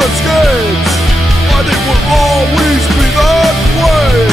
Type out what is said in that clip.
such games. I think we'll always be that way.